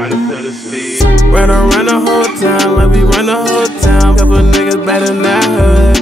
trying to feel the speed. Run around the whole town like we run the whole town. Couple niggas better not hurt.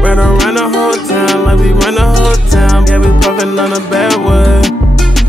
Run around the whole town like we run the whole town. Yeah, we puffin' on a bad word.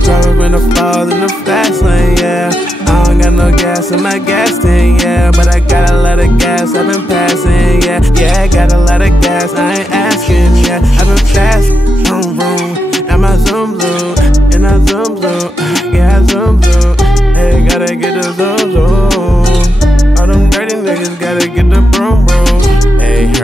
Driving when the falls in the fast lane, yeah. I don't got no gas in my gas tank, yeah. But I got a lot of gas I've been passing, yeah. Yeah, I got a lot of gas, I ain't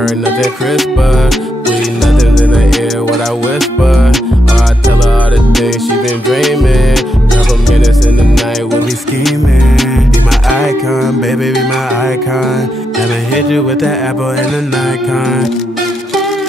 Nothing crisper. We nothing in the ear, what I whisper. Oh, I tell her all the things she been dreaming. Couple minutes in the night, we'll be scheming. Be my icon, baby, be my icon. Never hit you with the apple and the Nikon.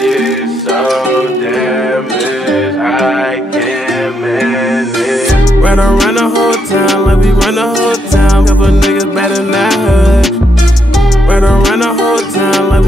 It's so damaged, I can't manage. Run around the whole town like we run the whole town. Couple niggas better that hood. Run around the whole town like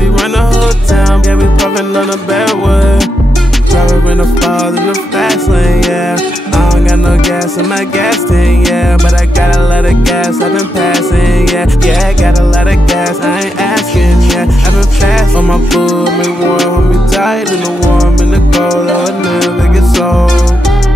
Yeah, we puffin' on the Backwood. Driving in the falls in the fast lane, yeah. I don't got no gas in my gas tank, yeah. But I got a lot of gas, I've been passing, yeah. Yeah, I got a lot of gas, I ain't asking, yeah. I've been fast on my boo, me warm, me tight in the warm, in the cold, oh, it never gets old.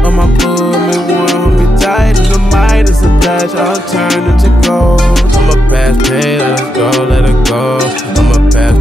On my boo, me warm, me tight in the might, it's a touch, I'll turn into gold. I'ma pass pay, let us go, let it go. I'ma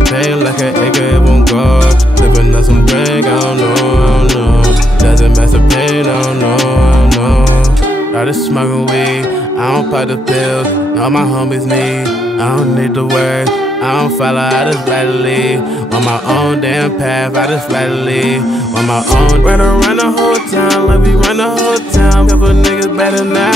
pay like an acre, it won't go. Living on some drink, I don't know, I don't know. Doesn't matter pain, I don't know, I don't know. All this smoking weed, I don't pop the pills. All my homies need, I don't need the word. I don't follow, I just readily On my own damn path, I just readily On my own Run around the whole town like we run the whole town Couple niggas better that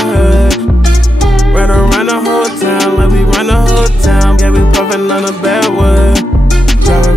hood Run around the whole town like we run the whole town Yeah, we puffin' on the Backwood Driving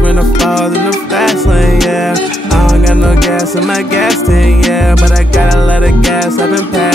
in the falls in the fast lane, yeah. I don't got no gas in my gas tank, yeah. But I got a lot of gas, I've been passing,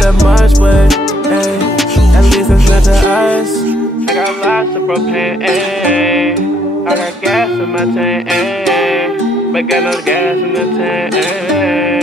that much But, hey, at least it's not to us I got lots of propane, ay. I got gas in my tank, ay. but got no gas in the tank. ay.